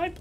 Pipe.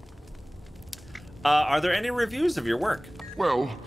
Uh, are there any reviews of your work? Well,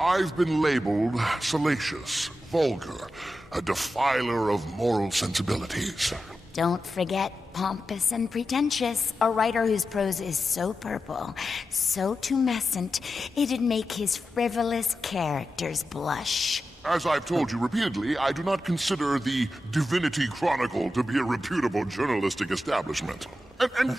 I've been labeled salacious, vulgar, a defiler of moral sensibilities. Don't forget pompous and pretentious, a writer whose prose is so purple, so tumescent, it'd make his frivolous characters blush. As I've told you repeatedly, I do not consider the Divinity Chronicle to be a reputable journalistic establishment. And, and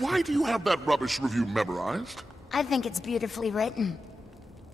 why do you have that rubbish review memorized? I think it's beautifully written.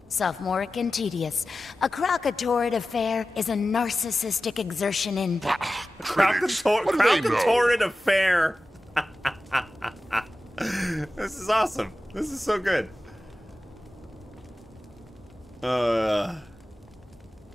Sophomoric and tedious. A crocatorid affair is a narcissistic exertion in... Critics, Crowcator- what do they know? Crowcatorid affair. this is awesome. This is so good. Uh,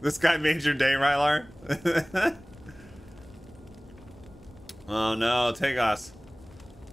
this guy made your day, Rylar. oh no, take I'm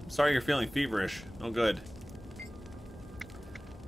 sorry you're feeling feverish. No good.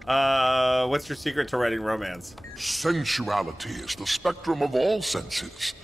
Uh, what's your secret to writing romance? Sensuality is the spectrum of all senses.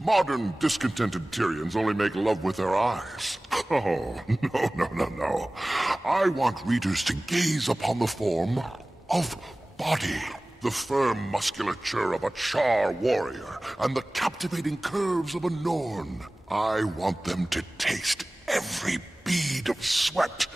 Modern discontented Tyrians only make love with their eyes. Oh, no, no, no, no. I want readers to gaze upon the form of body. The firm musculature of a Charr warrior and the captivating curves of a Norn. I want them to taste every bead of sweat,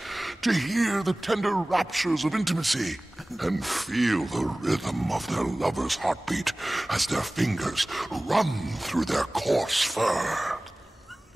to hear the tender raptures of intimacy, and feel the rhythm of their lover's heartbeat as their fingers run through their coarse fur.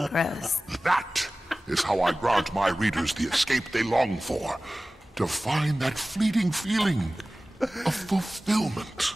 Gross. That is how I grant my readers the escape they long for. To find that fleeting feeling of fulfillment.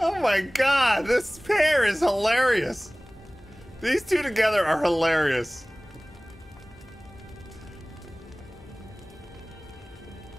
Oh my god, this pair is hilarious. These two together are hilarious.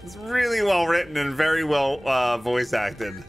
It's really well written and very well uh, voice acted.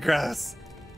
Grass,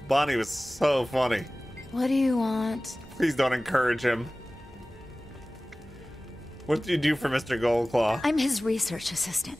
Bonnie was so funny. What do you want? Please don't encourage him. What do you do for Mr. Goldclaw? I'm his research assistant,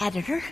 editor,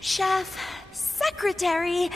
chef, secretary,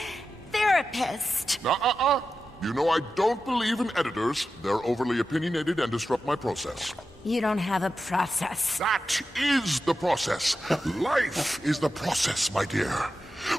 therapist. Uh-uh-uh. You know I don't believe in editors. They're overly opinionated and disrupt my process. You don't have a process. That is the process. Life is the process, my dear.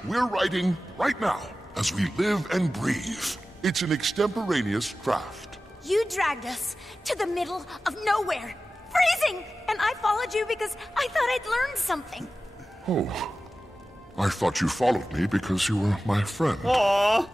We're writing right now, as we live and breathe. It's an extemporaneous draft. You dragged us to the middle of nowhere, freezing, and I followed you because I thought I'd learned something. Oh. I thought you followed me because you were my friend. Aww.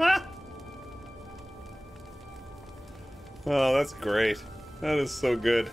No! Oh, that's great. That is so good.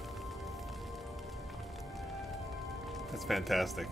That's fantastic.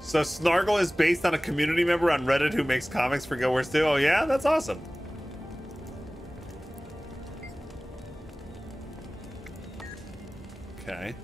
So Snargle is based on a community member on Reddit who makes comics for Guild Wars 2. Oh yeah, that's awesome. Okay.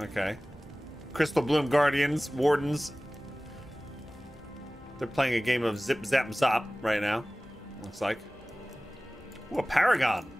Okay. Crystal Bloom Guardians, Wardens. They're playing a game of Zip Zap Zop right now. Looks like. Ooh, a Paragon.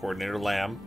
Coordinator Lamb.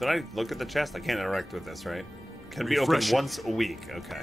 Did I look at the chest? I can't interact with this, right? Can be opened it. once a week. Okay.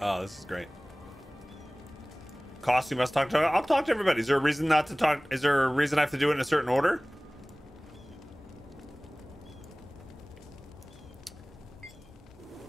Oh, this is great. Koss you must talk to. I'll talk to everybody. Is there a reason not to talk? Is there a reason I have to do it in a certain order?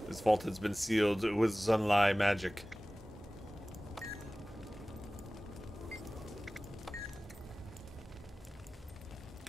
This vault has been sealed with Sunlight magic.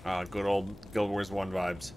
Ah, good old Guild Wars 1 vibes.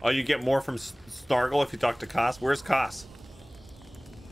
Oh, you get more from Snargle if you talk to Koss? Where's Koss?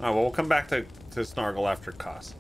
Oh, well, we'll come back to, to Snargle after Koss.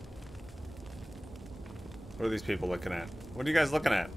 What are these people looking at? What are you guys looking at?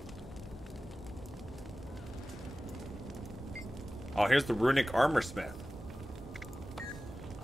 Oh, here's the Runic Armor Smith.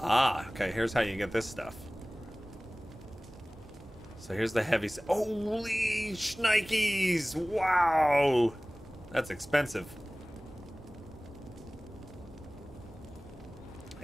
Ah, okay, here's how you get this stuff. So here's the heavy... Holy shnikes! Wow! That's expensive.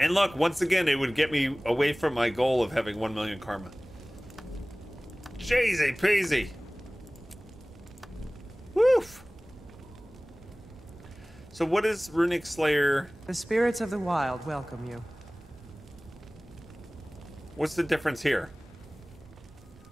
And look, once again, it would get me away from my goal of having 1 million karma. Jeezy peasy. Woof. So what is Runic Slayer? The spirits of the wild welcome you. What's the difference here?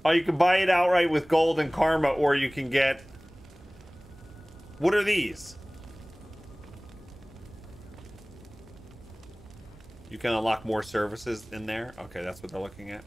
Oh, you can buy it outright with gold and karma, or you can get... What are these? You can unlock more services in there? Okay, that's what they're looking at.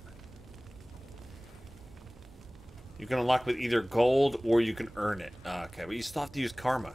You can unlock with either gold or you can earn it. Uh, okay, but you still have to use karma.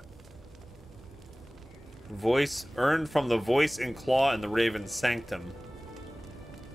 Voice earned from the voice and claw in the Raven Sanctum.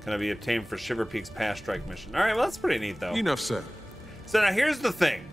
Can be obtained for Shiver Peak's Pass Strike mission. Alright, well that's pretty neat though. Enough said. So now here's the thing.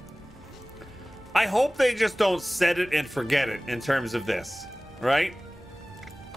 I hope they just don't set it and forget it in terms of this, right?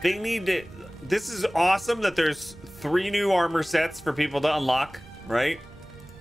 They need to this is awesome that there's three new armor sets for people to unlock, right?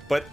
But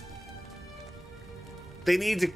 they need to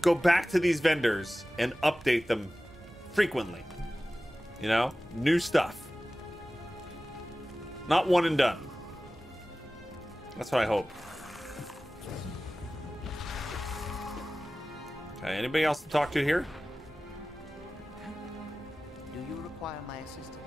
go back to these vendors and update them frequently. You know, new stuff. Not one and done. That's what I hope. Okay, anybody else to talk to here? Do you require my assistance?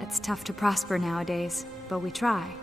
It's tough to prosper nowadays, but we try.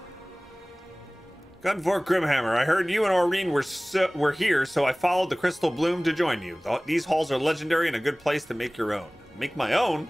Gunfork Grimhammer, I heard you and Aurene were so, were here, so I followed the Crystal Bloom to join you. These halls are legendary and a good place to make your own. Make my own?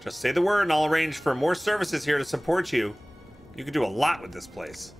Just say the word and I'll arrange for more services here to support you. You can do a lot with this place.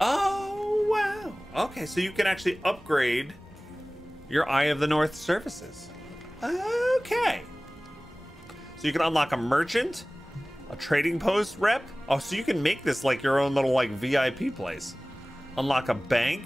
Oh, wow. Okay, so you can actually upgrade your Eye of the North services. Okay. So you can unlock a merchant, a trading post rep. Oh, so you can make this like your own little like VIP place. Unlock a bank,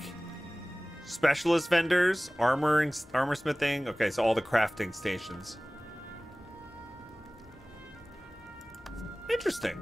specialist vendors, armoring, armor smithing. Okay, so all the crafting stations. Interesting.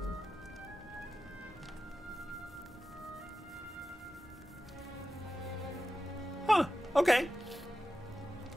Huh. Okay.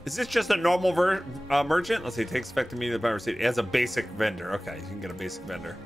Is this just a normal ver uh, merchant? Let's see. Takes effect immediately upon receipt. It has a basic vendor. Okay, you can get a basic vendor.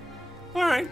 All right.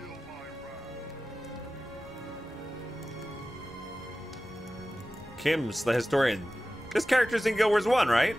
Kim's the historian. This character's in Guild Wars 1, right?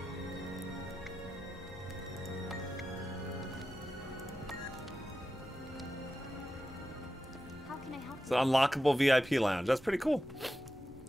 It's an unlockable VIP lounge. That's pretty cool.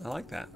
I like that.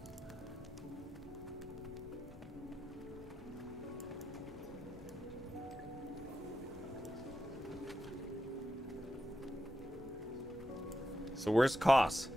So where's Koss?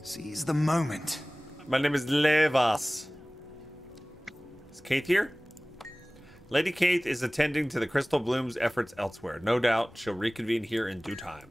Seize the moment. My name is Levas. Is Kate here? Lady Kate is attending to the Crystal Bloom's efforts elsewhere. No doubt she'll reconvene here in due time.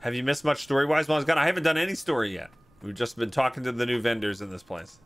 Have you missed much story-wise I? I haven't done any story yet. We've just been talking to the new vendors in this place.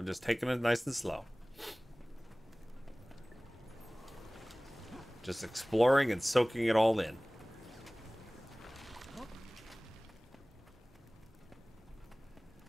I'm just taking it nice and slow. Just exploring and soaking it all in.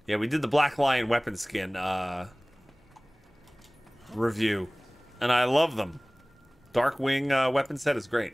Yeah, we did the Black Lion weapon skin uh, review, and I love them. Darkwing uh, weapon set is great.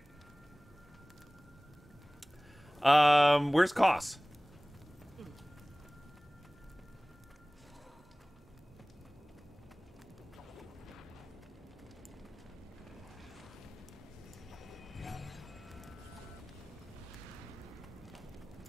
Um, where's Koss?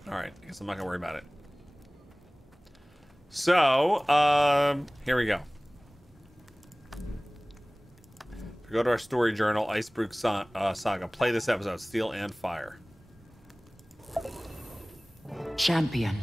Alright, I guess I'm not gonna worry about it. So, um, here we go. We go to our story journal, Icebrood Sa uh, Saga. Play this episode, Steel and Fire. Champion,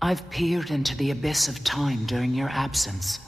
I've peered into the abyss of time during your absence.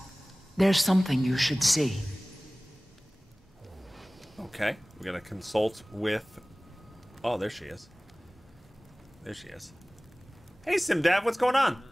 There's something you should see. Okay, we gotta consult with... Oh, there she is. There she is. Hey, Simdav, what's going on?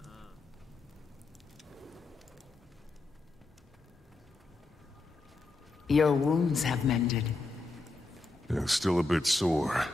Your wounds have mended. Yeah, still a bit sore.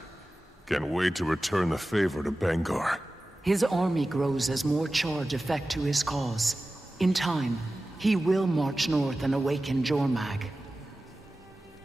Can't wait to return the favor to Bangar. His army grows as more charge effect to his cause. In time, he will march north and awaken Jormag.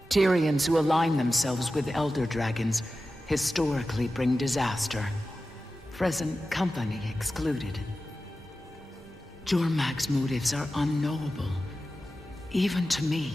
Tyrians who align themselves with Elder Dragons historically bring disaster. Present company excluded. Jormag's motives are unknowable, even to me.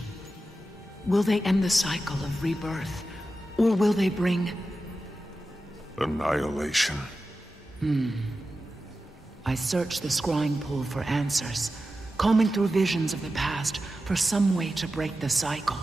Will they end the cycle of rebirth, or will they bring... Annihilation. Hmm. I search the scrying pool for answers, combing through visions of the past for some way to break the cycle.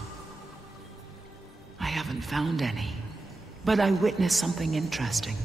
I haven't found any, but I witnessed something interesting,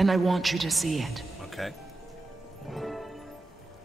and I want you to see it. Okay.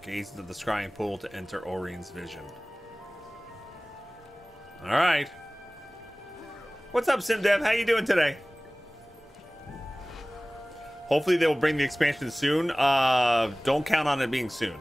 Gaze into the scrying pool to enter Aurene's vision. All right. What's up, SimDev? How you doing today? Hopefully they will bring the expansion soon. Uh, don't count on it being soon.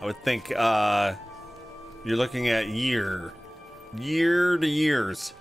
I would think uh, you're looking at year, year to years.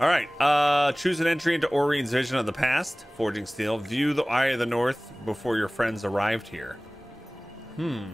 All right. Uh, choose an entry into Aurene's vision of the past. Forging steel. View the Eye of the North before your friends arrived here. Hmm.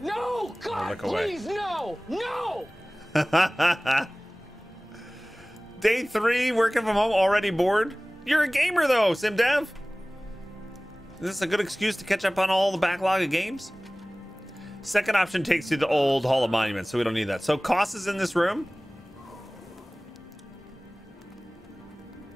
No! God, please, no! No! Day three, working from home, already bored. You're a gamer though, SimDev. Is this a good excuse to catch up on all the backlog of games? Second option takes you to the old Hall of Monuments, so we don't need that. So Koss is in this room.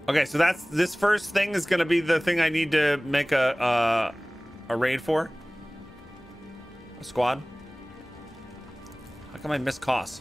Okay, so that's this first thing is gonna be the thing I need to make a uh, a raid for. A squad. How come I miss Koss?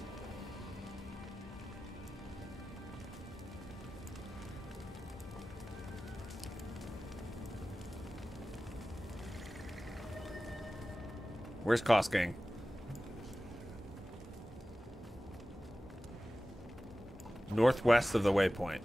Where's Koss Northwest of the waypoint.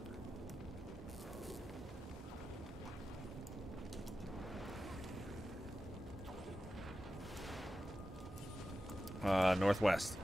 Uh, northwest.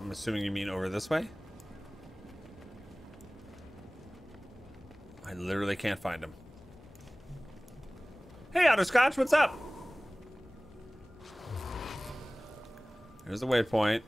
I'm assuming you mean over this way? I literally can't find him. Hey, Otterscotch, what's up? There's the waypoint.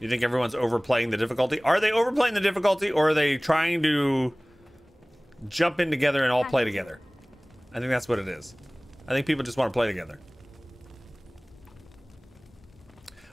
You think everyone's overplaying the difficulty? Are they overplaying the difficulty or are they trying to jump in together and all play together? I think that's what it is. I think people just want to play together.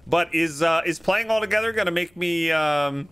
But is uh, is playing all together gonna make me um,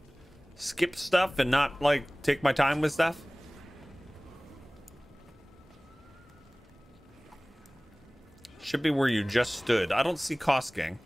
skip stuff and not like take my time with stuff? Should be where you just stood. I don't see Koss Gang.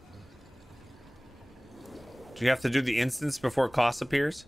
Do you have to do the instance before Koss appears?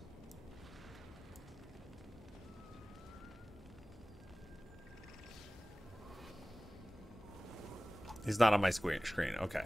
He's not on my. Screen. Okay.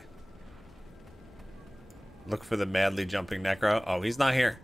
Look for the madly jumping Necro. Oh, he's not here.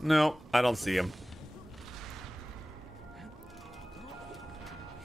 No, I don't see him.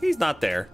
He's not there.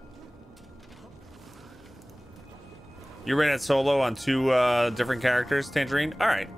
You ran it solo on two uh, different characters, Tangerine? All right.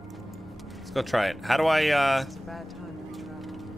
Let's go try it. How do I... Uh... It's a bad time to be traveling.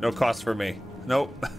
No Koss for me. Nope.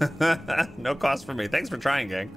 no Koss for me. Thanks for trying, gang.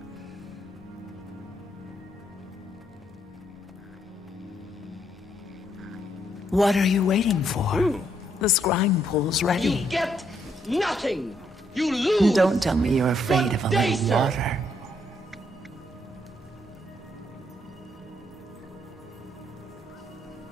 What are you waiting for? The scrying pool's ready. You ready. get nothing! You lose! Don't tell me you're afraid of a Good day, little sir. water.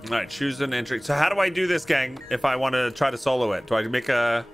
All right, choose an entry. So how do I do this, gang? If I want to try to solo it, do I make a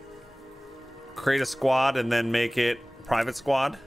create a squad and then make it private squad?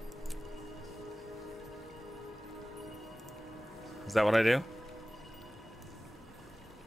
Is that what I do?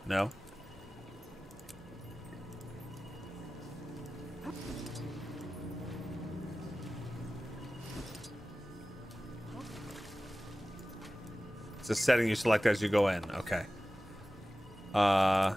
No. It's a setting you select as you go in. Okay. Uh...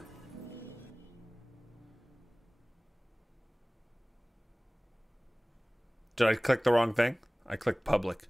Did I click the wrong thing? I clicked public.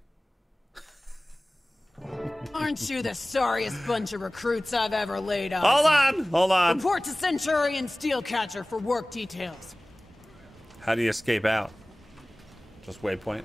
Aren't you the sorriest bunch of recruits I've ever laid off? Hold on, hold on. Report to Centurion Steelcatcher for work details. How do you escape out? Just waypoint.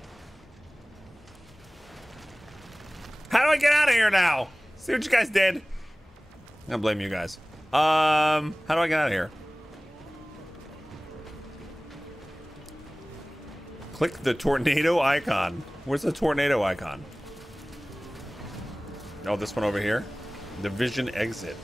How do I get out of here now? See what you guys did. I'm gonna blame you guys. Um, how do I get out of here? Click the tornado icon. Where's the tornado icon? Oh, this one over here. Division exit.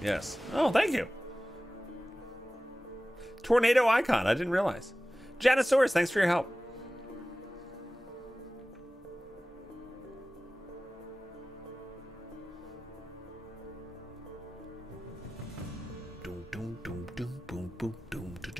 Yes. Oh, thank you. Tornado icon. I didn't realize. Janosaurus, thanks for your help.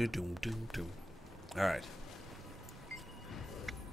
Doom, doom, doom, doom. All right.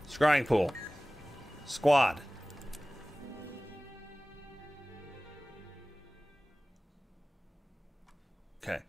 Scrying pool. Squad. Okay.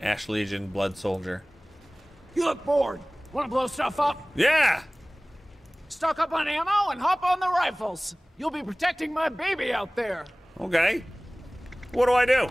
Ash Legion, Blood Soldier. You look bored. Want to blow stuff up? Yeah! Stock up on ammo and hop on the rifles. You'll be protecting my baby out there. Okay. What do I do?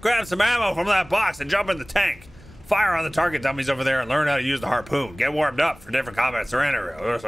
Grab some ammo from that box and jump in the tank. Fire on the target dummies over there and learn how to use the harpoon. Get warmed up for different combat scenarios.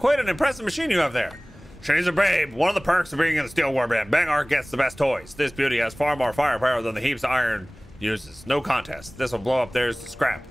Quite an impressive machine you have there. She's a babe. One of the perks of being in the Steel Warband. Bangar gets the best toys. This beauty has far more firepower than the heaps of iron uses. No contest. This will blow up theirs to scrap.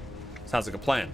Sounds like a plan.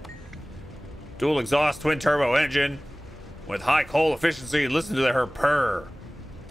Dual exhaust twin turbo engine with high coal efficiency. Listen to her purr.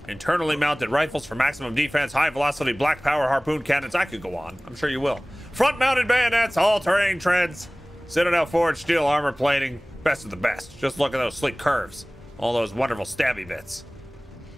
Internally mounted rifles for maximum defense, high velocity black power harpoon cannons. I could go on. I'm sure you will. Front mounted bayonets, all terrain treads, Citadel forged steel armor plating. Best of the best. Just look at those sleek curves. All those wonderful stabby bits.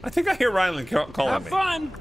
I think I hear Ryland ca- calling Have me. fun.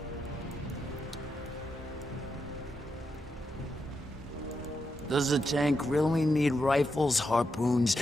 Does a tank really need rifles, harpoons,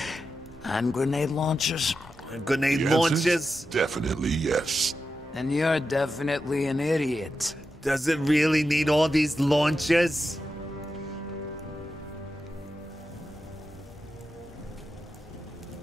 and grenade launchers? Grenade The answer's launches. Definitely yes. And you're definitely an idiot. Does it really need all these launches?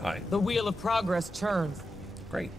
Hi. The wheel of progress turns. Great.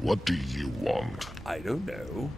What do you want? I don't know.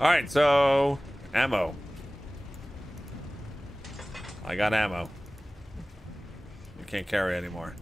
All right, so ammo. I got ammo. You can't carry anymore.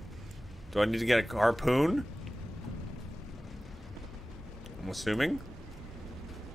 Do I need to get a harpoon? I'm assuming.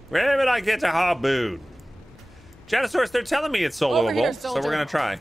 Where did I get a harpoon? Janosaurus, they're telling me it's soloable, here, so we're gonna try.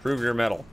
Prove your metal.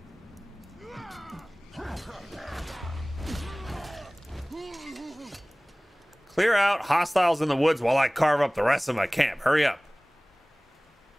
Clear out hostiles in the woods while I carve up the rest of my camp. Hurry up.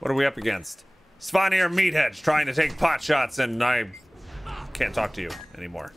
What are we up against? Svanir meatheads trying to take pot shots, and I can't talk to you anymore.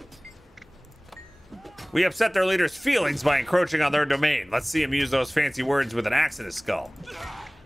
We upset their leader's feelings by encroaching on their domain. Let's see him use those fancy words with an axe in his skull.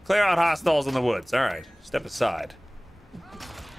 Clear out hostiles in the woods. All right, step aside.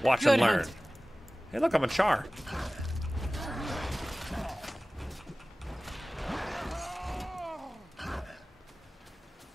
Watch Good and learn. hunt. Hey, look, I'm a charr.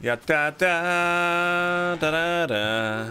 Ya da da da da da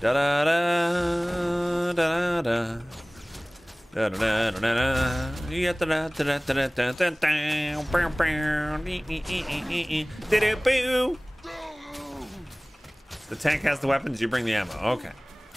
da da da da da da. Da da da da da. Da da da da da da da da. Bow, bow. Ee. Diddy-boo. The tank has the weapons, you bring the ammo. Okay.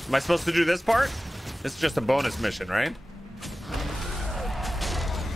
Am I supposed to do this part? This is just a bonus mission, right?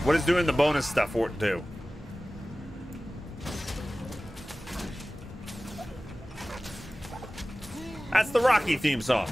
What does doing the bonus stuff do? That's the Rocky theme song.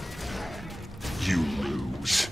You lose.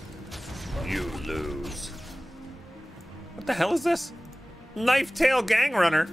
You lose. What the hell is this? Knife Tail Gang Runner.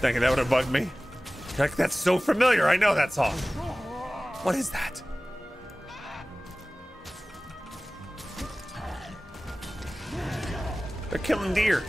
Thinking that would have bugged me. That's so familiar. I know that song. What is that? They're killing deer.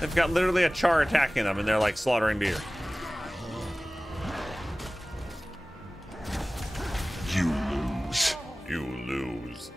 They've got literally a charr attacking them and they're like slaughtering deer. You lose. You lose.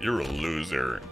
You're a loser.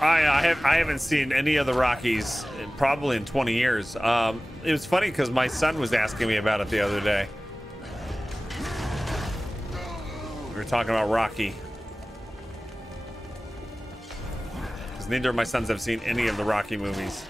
I, I have I haven't seen any of the Rockies in- probably in 20 years. Um, it was funny because my son was asking me about it the other day. We were talking about Rocky. Because neither of my sons have seen any of the Rocky movies.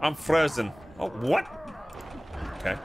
I'm frozen. Oh, what? Okay.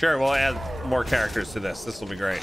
Sure, we'll add more characters to this. This will be great.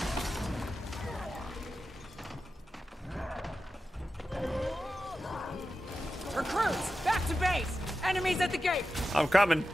Recruits, back to base. Enemies at the gate. I'm coming.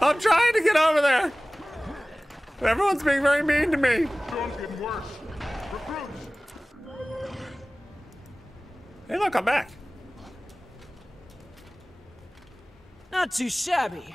I'm trying to get over there. Everyone's being very mean to me. Storm's getting worse. Recruits! Hey, look, I'm back. Not too shabby.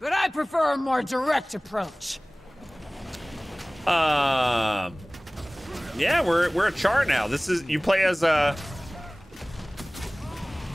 But I prefer a more direct approach. Um, yeah, we're we're a charr now. This is you play as a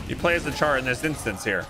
you play as a charr in this instance here.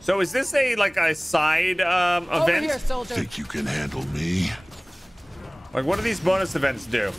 So is this a like a side um, Over event? here, soldier. Think you can handle me? Like, what do these bonus events do?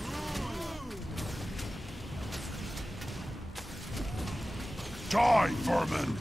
Die, vermin!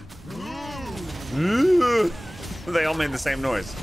Ooh. They all made the same noise.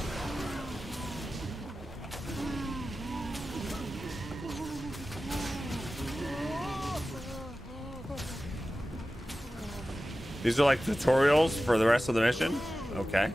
These are like tutorials for the rest of the mission? Okay.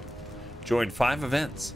Join five events.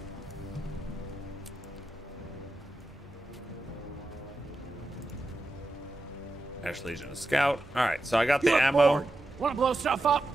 Ash Legion of Scout. All right, so I got the ammo. bored. Want to blow stuff up?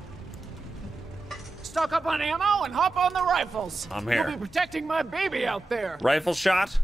Stock up on ammo and hop on the rifles. I'm here. You'll be protecting my baby out there. Rifle shot.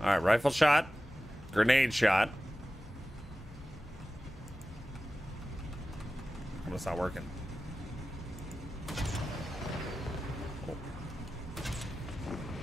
All right, rifle shot, grenade shot. Oh, it's not working. Oh.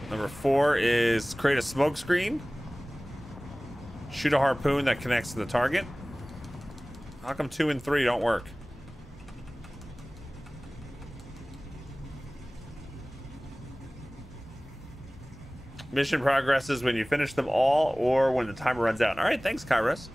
Number four is create a smoke screen. Shoot a harpoon that connects to the target. How come two and three don't work? Mission progresses when you finish them all or when the timer runs out. All right, thanks, Kairos.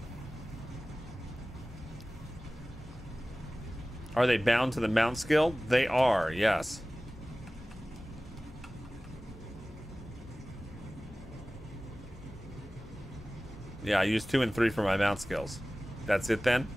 Are they bound to the mount skill? They are, yes. Yeah, I use two and three for my mount skills. That's it then?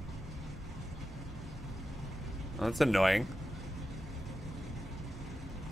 Well, that's annoying.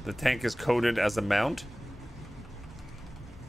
The tank is coded as a mount.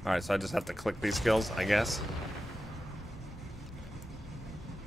Alright, so I just have to click these skills, I guess.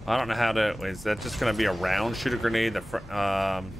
I don't know how to... Is that just going to be a round? Shoot a grenade? The um...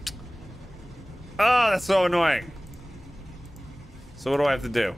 Oh, that's so annoying. So what do I have to do?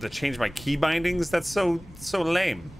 To change my key bindings? That's so, so lame.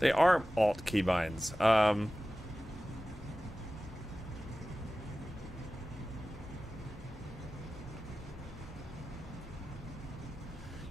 They are alt keybinds. Um...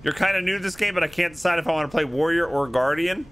You're kind of new to this game, but I can't decide if I want to play Warrior or Guardian.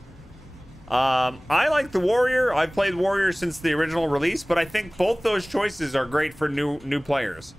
Um, I like the Warrior. I've played Warrior since the original release, but I think both those choices are great for new new players.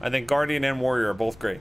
I think Guardian and Warrior are both great.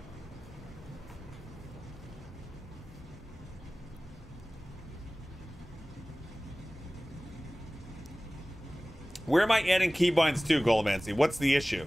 Where am I adding keybinds to, Golomancy? What's the issue?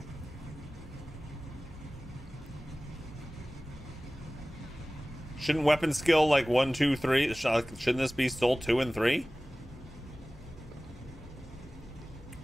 Shouldn't weapon skill like one, two, three? uh, Shouldn't this be still two and three?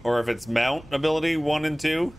Or if it's mount ability one and two?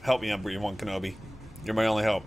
Help me, Umbreon One Kenobi. You're my only hope.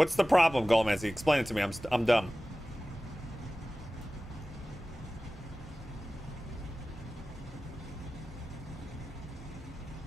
What's the problem, Golmazzy? Explain it to me. I'm, I'm dumb.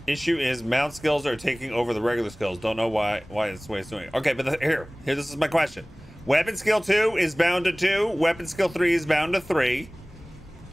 Issue is mount skills are taking over the regular skills. Don't know why why it's way it's doing. It. Okay, but the, here, here, this is my question. Weapon skill two is bound to two. Weapon skill three is bound to three.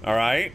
All right.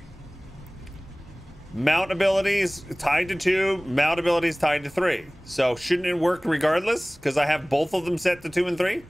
Mount abilities tied to two. Mount abilities tied to three. So shouldn't it work regardless? Because I have both of them set to two and three.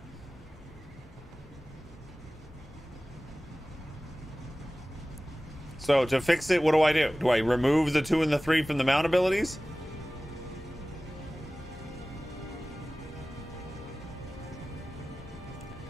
So to fix it, what do I do? Do I remove the two and the three from the mount abilities?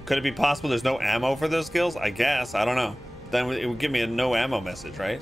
Could it be possible there's no ammo for those skills? I guess. I don't know. Then it would give me a no ammo message, right?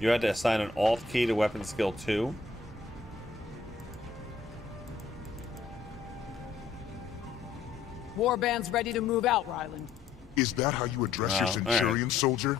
You had to assign an alt key to weapon skill 2. Warband's ready to move out, Ryland. Is that how you address Oh, your all right. Centurion, soldier?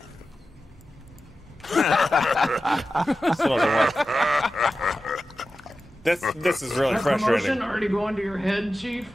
This doesn't work. This this is really That frustrating. promotion already going to your head, Chief?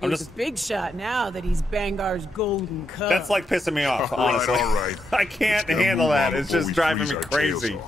I'm He's just a big shot now that he's Bangar's golden cub. that's like pissing me off, All right, honestly. all right. I can't Let's get a handle that. It's just driving me crazy.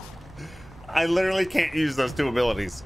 I literally can't use those two abilities.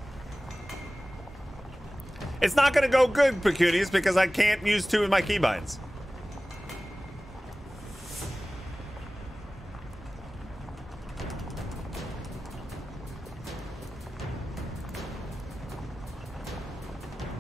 It's not gonna go good, Pecunias, because I can't use two of my keybinds.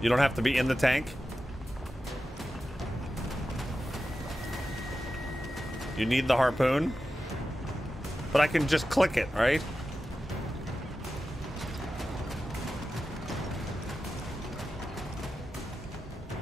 You don't have to be in the tank. You need the harpoon. But I can just click it, right?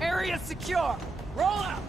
Area secure. Roll out.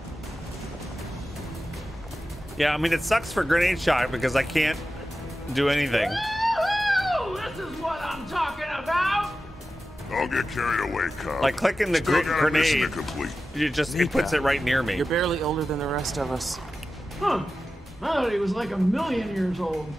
Yeah, I mean, it sucks for grenade shot because I can't do anything. Woo! This is what I'm talking about! Don't get carried away, Cub. Like clicking the Still gr- got a mission grenade, to complete. it just it puts it right near me. You're barely older than the rest of us. Huh. I thought he was like a million years old.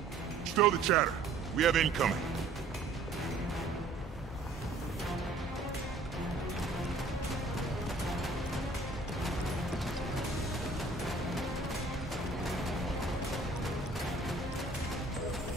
Still the chatter. We have incoming.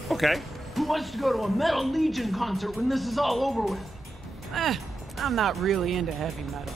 Okay. Who wants to go to a Metal Legion concert when this is all over with? Eh, I'm not really into heavy metal.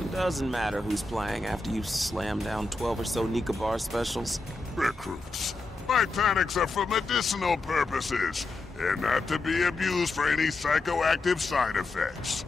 It doesn't matter who's playing after you slam down 12 or so Nika Bar specials. Recruits. My tonics are for medicinal purposes, and not to be abused for any psychoactive side effects.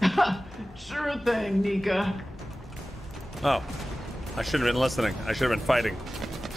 Sure thing, Nika. Oh, I should have been listening. I should have been fighting.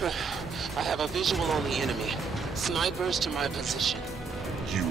I have a visual on the enemy. Snipers to my position. You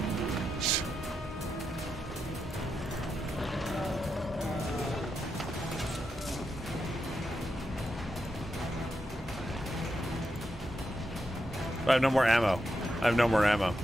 I have no more ammo. I have no more ammo.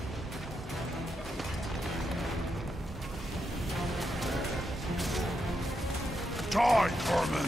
Die, Carmen!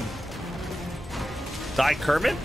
Die Kermit?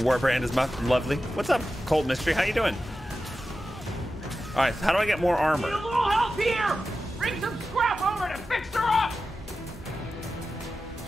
The Warbrand is lovely. What's up, Cold Mystery? How you doing? All right, how do I get more Need a armor? little help here! Bring some scrap over to fix her up!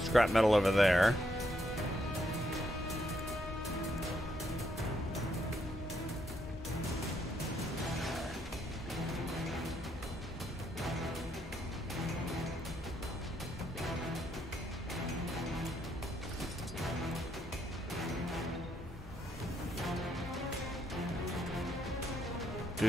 Scrap metal over there.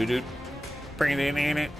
Doo. Bring it in, in it.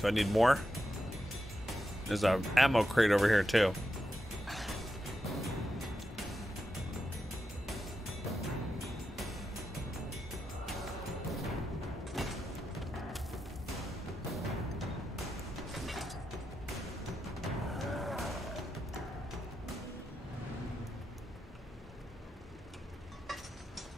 Do I need more? There's a ammo crate over here too.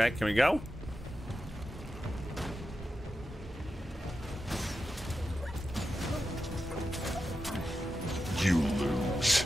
Okay, can we go? You lose.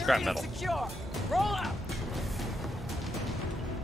Scrap metal. Roll out.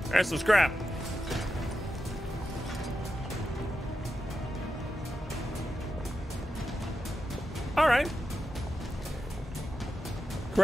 There's some scrap.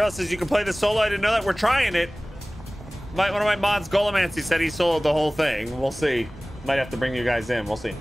Corral says you can play the solo. I didn't know that. We're trying it. My, one of my mods, Golomancy, said he soloed the whole thing. We'll see. Might have to bring you guys in. We'll see.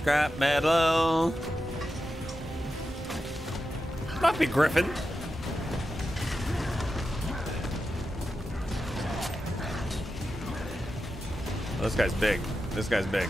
Scrap metal. Not be Griffin. Oh, this guy's big. This guy's big.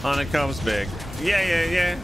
Honeycomb's big. Yeah, yeah, yeah.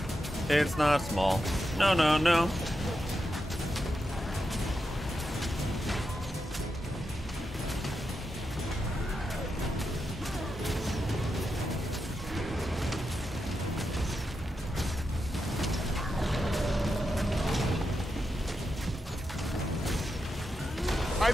It's not small. No, no, no.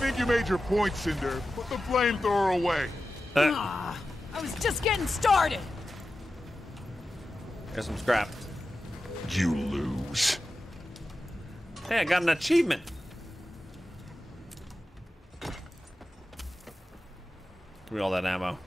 Think you made your point, Cinder. Put the flamethrower away. Ah, I was just getting started. Here's some scrap. You lose. Hey, I got an achievement. Give me all that ammo.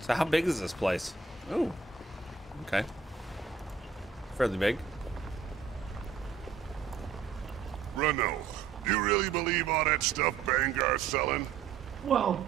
So how big is this place? Oh, okay. Fairly big. Renault, you really believe all that stuff Vanguard's selling? Well,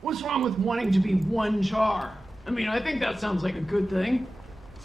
what's wrong with wanting to be one Charr? I mean, I think that sounds like a good thing.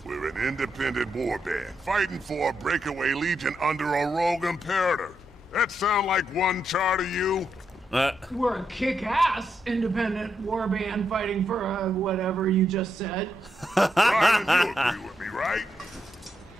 We're an independent warband, fighting for a breakaway legion under a rogue imperator. That sound like one Charr to you? Uh, We're a kick-ass independent warband fighting for uh, whatever you just said. Ryan, you agree with me, right?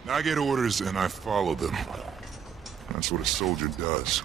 I get orders and I follow them. That's what a soldier does.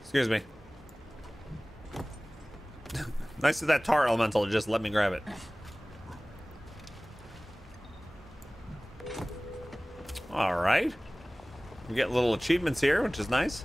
excuse me. nice of that tar elemental just let me grab it. All right. We get little achievements here, which is nice.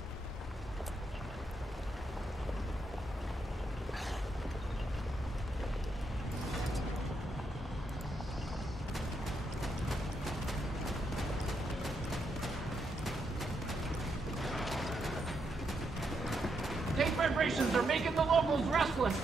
Tank vibrations are making the locals restless.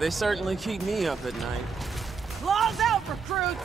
They certainly keep me up at night. Claws out, recruits!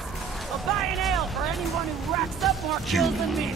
I'll buy an ale for anyone who racks up more kills than me.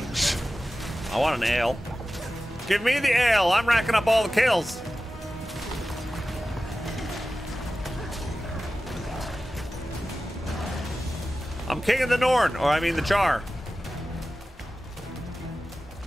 I want an ale. Give me the ale. I'm racking up all the kills. I'm king of the Norn, or I mean the Charr.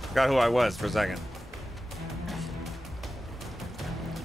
Forgot who I was for a second.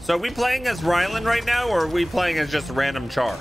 So are we playing as Ryland right now, or are we playing as just random Charr?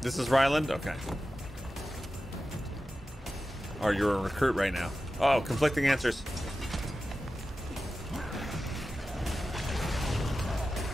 This is Ryland? Okay. Or you're a recruit right now. Oh, conflicting answers.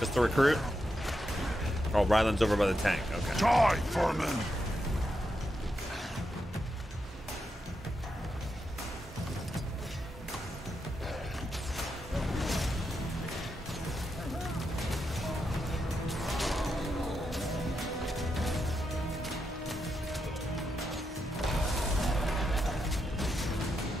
Just a recruit? Oh, Ryland's over by the tank. Okay. Die, Furman!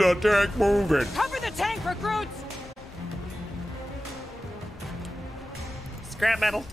The tank moving. Cover the tank, recruits! Scrap metal.